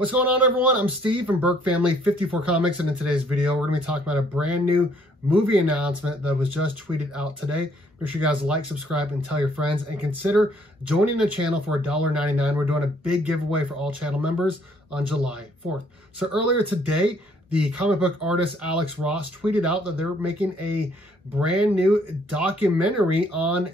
What's going on everyone? I'm Steve from Berk Family 54 Comics and in today's video we're going to be talking about a brand new movie announcement that was just tweeted out today. Make sure you guys like, subscribe, and tell your friends and consider joining the channel for $1.99. We're doing a big giveaway for all channel members on July 4th. So earlier today, the comic book artist Alex Ross tweeted out that they're making a brand new documentary on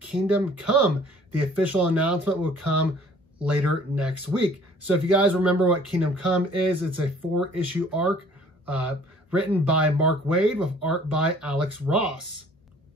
Kingdom Come. The official announcement will come later next week. So if you guys remember what Kingdom Come is, it's a four issue arc uh, written by Mark Waid with art by Alex Ross.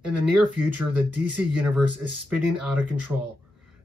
In the near future, the DC universe is spinning out of control.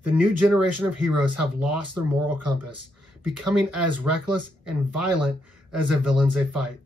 The new generation of heroes have lost their moral compass, becoming as reckless and violent as the villains they fight.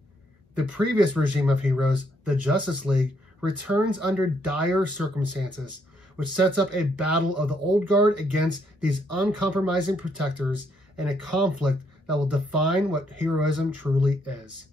The previous regime of heroes, the Justice League, returns under dire circumstances, which sets up a battle of the old guard against these uncompromising protectors and a conflict that will define what heroism truly is.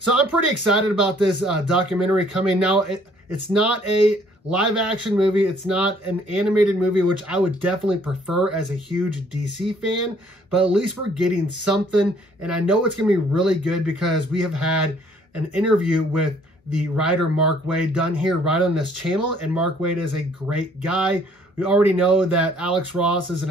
So I'm pretty excited about this uh, documentary coming. Now, it, it's not a live action movie. It's not an animated movie, which I would definitely prefer as a huge DC fan, but at least we're getting something. And I know it's going to be really good because we have had an interview with the writer Mark Waid done here right on this channel. And Mark Waid is a great guy. We already know that Alex Ross is an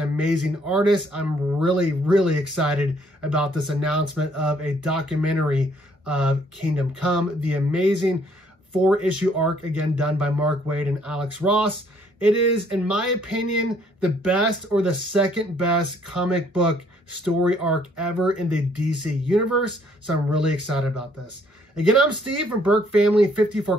amazing artist. I'm really, really excited about this announcement of a documentary of Kingdom Come, the amazing four issue arc, again, done by Mark Waid and Alex Ross. It is, in my opinion, the best or the second best comic book story arc ever in the DC universe. So I'm really excited about this. Again, I'm Steve from Berk Family 54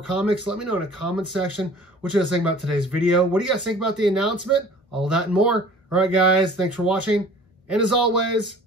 Comics. Let me know in the comment section what you guys think about today's video. What do you guys think about the announcement? All that and more. All right, guys, thanks for watching. And as always,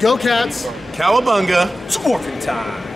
go Cats! Cowabunga! It's orphan time!